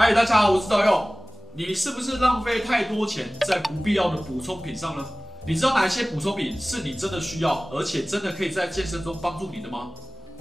嗨，大家好，我是赵佑。你是不是浪费太多钱在不必要的补充品上呢？你知道哪些补充品是你真的需要，而且真的可以在健身中帮助你的吗？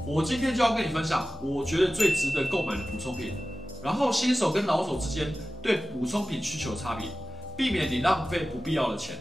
我今天就要跟你分享，我觉得最值得购买的补充品，然后新手跟老手之间对补充品需求差别，避免你浪费不必要的钱。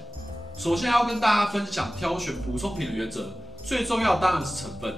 首先要跟大家分享挑选补充品的原则，最重要当然是成分，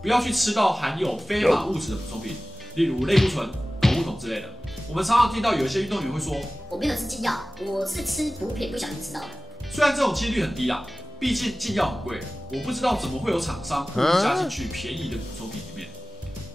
不要去吃到含有非法物质的补充品，例如类固醇、睾固酮之类的。我们常常听到有一些运动员会说，我没有吃禁药，我是吃补品不小心吃到的。虽然这种几率很低啦，毕竟禁药很贵，我不知道怎么会有厂商故意加进去便宜的补充品里面。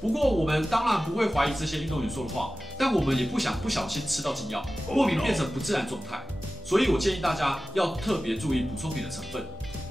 不过我们当然不会怀疑这些运动员说的话，但我们也不想不小心吃到禁药，过敏变成不自然状态。所以我建议大家要特别注意补充品的成分，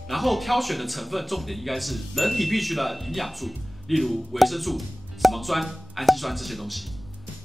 然后挑选的成分重点应该是人体必需的营养素，例如维生素、脂肪酸、氨基酸这些东西。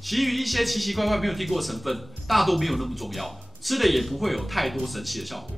其余一些奇奇怪怪没有听过的成分，大多没有那么重要，吃的也不会有太多神奇的效果。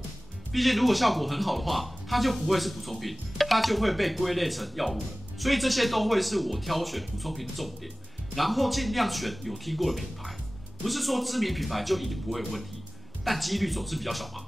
毕竟如果效果很好的话，它就不会是补充品，它就会被归类成药物了。所以这些都会是我挑选补充品的重点。然后尽量选有听过的品牌，不是说知名品牌就一定不会有问题，但几率总是比较小嘛。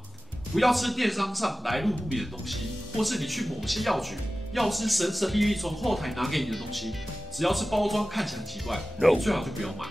不要吃电商上来路不明的东西，或是你去某些药局，药师神神秘秘从后台拿给你的东西。只要是包装看起来奇怪，你最好就不要买。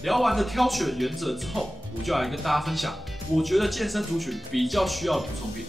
聊完了挑选原则之后，我就来跟大家分享，我觉得健身族群比较需要的补充品。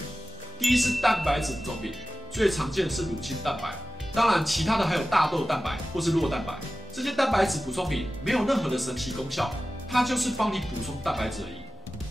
第一是蛋白质补充品，最常见的是乳清蛋白，当然其他的还有大豆蛋白或是酪蛋白。这些蛋白质补充品没有任何的神奇功效，它就是帮你补充蛋白质而已。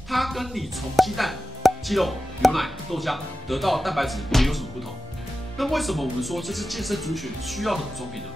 它跟你从鸡蛋、鸡肉、牛奶、豆浆得到蛋白质没有什么不同。那为什么我们说这是健身族群需要的补充品呢？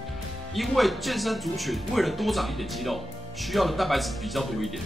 因为健身族群为了多长一点肌肉，需要的蛋白质比较多一点。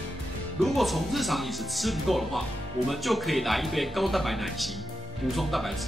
如果从日常饮食吃不够的话，我们就可以来一杯高蛋白奶昔补充蛋白质。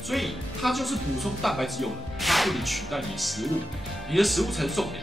所以它就是补充蛋白质用的，它不能取代你的食物。你的食物才是重点，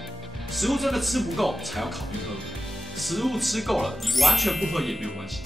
食物真的吃不够才要考虑喝。食物吃够了，你完全不喝也没有关系。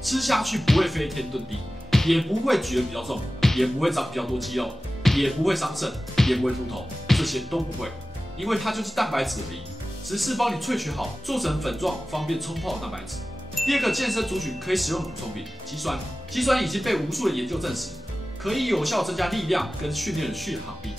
吃下去不会飞天遁地，也不会举得比较重，也不会长比较多肌肉，也不会伤肾，也不会秃头，这些都不会。因为它就是蛋白质而已，只是帮你萃取好，做成粉状，方便冲泡的蛋白质。第二个健身族群可以使用补充品，肌酸。肌酸已经被无数的研究证实，可以有效增加力量跟训练的续航力。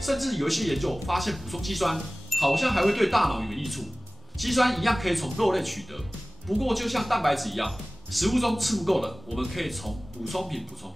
甚至有一些研究发现，补充肌酸好像还会对大脑有益处。肌酸一样可以从肉类取得，不过就像蛋白质一样，食物中吃不够的，我们可以从补充品补充。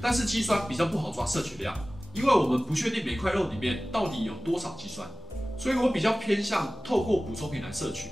但是肌酸比较不好抓摄取量，因为我们不确定每块肉里面到底有多少肌酸。所以我比较偏向透过补充品来摄取。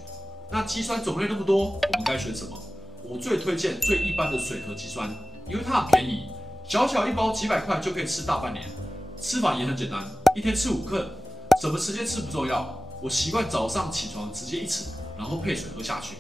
那肌酸种类那么多，我们该选什么？我最推荐最一般的水合肌酸，因为它很便宜，小小一包几百块就可以吃大半年。吃法也很简单，一天吃五克，什么时间吃不重要。我习惯早上起床直接一匙，然后配水喝下去。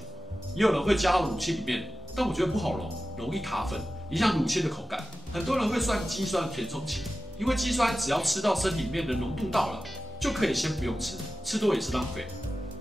也有人会加到乳清里面，但我觉得不好溶，容易卡粉，影响乳清的口感。很多人会算肌酸填充期，因为肌酸只要吃到身体里面的浓度到了。就可以先不用吃，吃多也是浪费。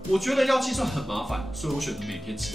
我觉得要计算很麻烦，所以我选择每天吃。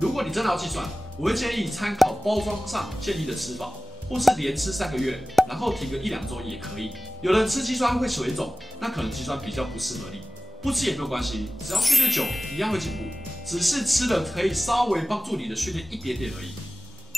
如果你真的要计算，我会建议参考包装上建议的吃法，或是连吃三个月，然后停个一两周也可以。有人吃肌酸会水肿，那可能肌酸比较不适合你。不吃也没有关系，只要训练久一样会进步，只是吃了可以稍微帮助你的训练一点点而已。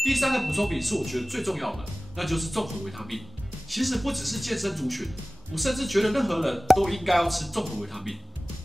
第三个补充品是我觉得最重要的，那就是综合维他命。其实不只是健身族群，我甚至觉得任何人都应该要吃综合维他命。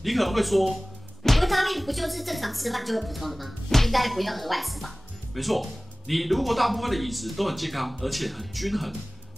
你可能会说，维他命不就是正常吃饭就会补充的吗？应该不用额外吃吧？没错，你如果大部分的饮食都很健康，而且很均衡，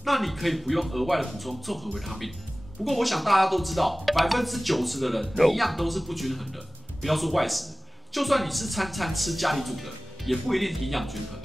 那你可以不用额外的补充综合维他命。不过我想大家都知道，百分之九十的人营养都是不均衡的。不要说外食，就算你是餐餐吃家里煮的，也不一定营养均衡。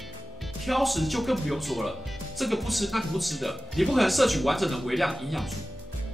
挑食就更不用说了。这个不吃，那个不吃的，你不可能摄取完整的微量营养素。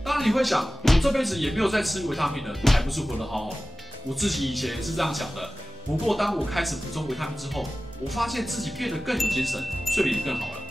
当然你会想，我这辈子也没有在吃维他命了，还不是活得好好的？我自己以前也是这样想的。不过当我开始补充维他命之后，我发现自己变得更有精神，睡眠也更好了。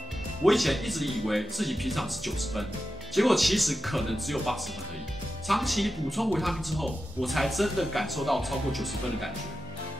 我以前一直以为自己平常是九十分，结果其实可能只有八十分而已。长期补充维他命之后，我才真的感受到超过九十分的感觉。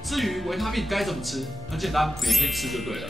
至于维他命该怎么吃，很简单，每天吃就对了。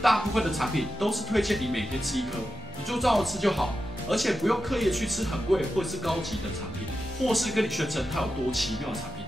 大部分的产品都是推荐你每天吃一颗，你就照着吃就好，而且不用刻意去吃很贵或是高级的产品，或是跟你宣称它有多奇妙的产品。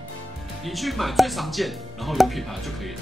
你去买最常见，然后有品牌就可以了，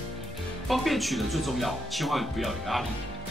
方便取得最重要，千万不要有压力。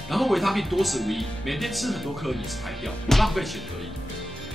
然后维他命多食无益，每天吃很多颗也是排掉，浪费钱而已。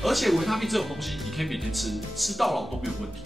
而且维他命这种东西，你可以每天吃，吃到老都没有问题。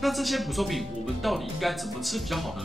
那这些补充品，我们到底应该怎么吃比较好呢？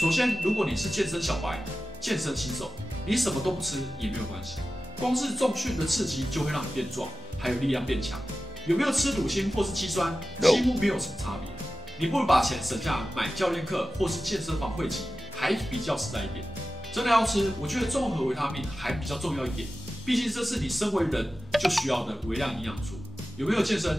首先，如果你是健身小白、健身新手，你什么都不吃也没有关系，光是重训的刺激就会让你变壮，还有力量变强。有没有吃乳清或是肌酸，几乎没有什么差别。你不如把钱省下买教练课或是健身房会籍，还比较实在一点。真的要吃，我觉得综合维他命还比较重要一点。毕竟这是你身为人就需要的微量营养素，有没有健身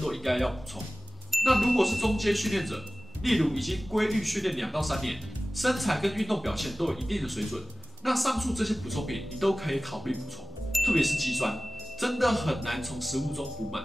都应该要补充。那如果是中阶训练者，例如已经规律训练两到三年，身材跟运动表现都有一定的水准，那上述这些补充品你都可以考虑补充，特别是肌酸，真的很难从食物中补满，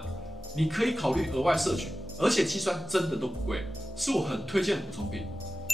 你可以考虑额外摄取，而且肌酸真的都不贵，是我很推荐的补充品。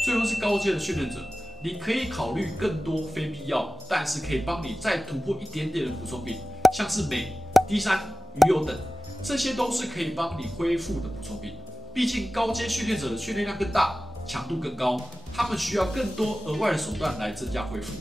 最后是高阶的训练者。你可以考虑更多非必要，但是可以帮你再突破一点点的补充品，像是镁、D 三、鱼油等，这些都是可以帮你恢复的补充品。毕竟高阶训练者的训练量更大，强度更高，他们需要更多额外的手段来增加恢复。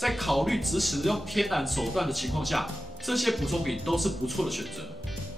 在考虑只使用天然手段的情况下，这些补充品都是不错的选择。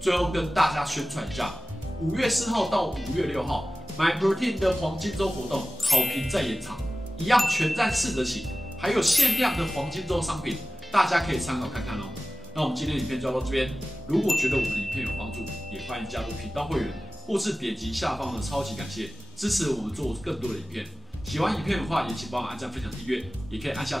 最后跟大家宣传一下，五月四号到五月六号，My Protein 的黄金周活动好评再延长。一样全站四折起，还有限量的黄金周商品，大家可以参考看看哦。那我们今天的影片就到这边，如果觉得我们的影片有帮助，也欢迎加入频道会员，或是点击下方的超级感谢，支持我们做更多的影片。喜欢影片的话，也请帮我按赞、分享、订阅，也可以按下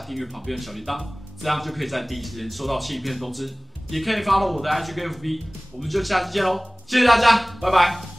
订阅旁边的小铃铛，这样就可以在第一时间收到新影片的通知。也可以发到我的 IG 跟 FB，我们就下期见喽，谢谢大家，拜拜。